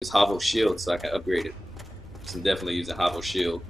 use Havel Shield so I can upgrade it. So I'm definitely using Havel Shield.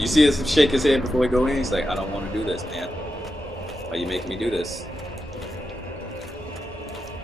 You see him shake his head before we go in? He's like, I don't want to do this, man. Why you making me do this?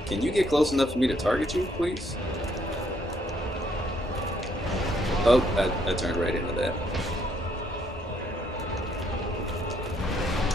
Can you get close enough for me to target you, please? Oh, I, I turned right into that.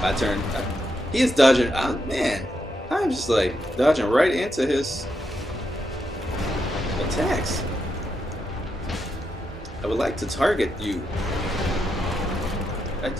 I turned. I, he is dodging. I, man, I'm just like dodging right into his attacks. I would like to target you. I,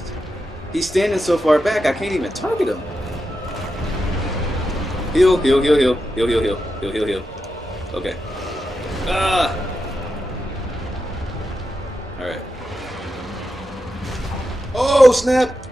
he's standing so far back, I can't even target him. Heal, heal, heal, heal, heal, heal, heal, heal, heal, heal. Okay. Ah! Alright. Oh, snap!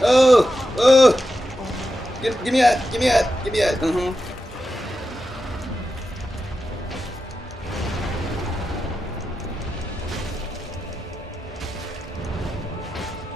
Oh! Oh! Give, give me that! Give me that! Give me that! Uh-huh.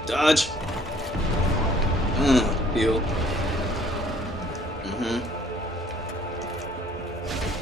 Dodge! Mm, heal. Mm-hmm.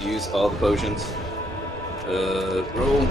Use all the potions. Uh, roll.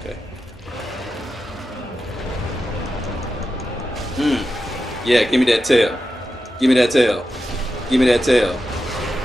Okay. Hmm. Yeah, give me that tail. Give me that tail. Give me that tail.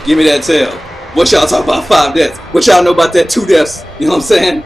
Give me that tail. What y'all talk about five deaths? What y'all know about that two deaths? You know what I'm saying?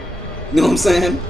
You know what I'm saying?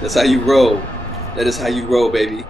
That's how you roll. That is how you roll, baby.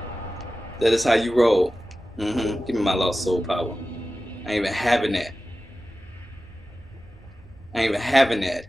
That is how you roll. Mm-hmm. Give me my lost soul power. I ain't even having that. I ain't even having that.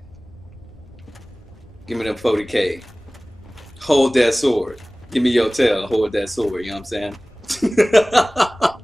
Give me them 40k. Hold that sword. Give me your tail. Hold that sword. You know what I'm saying?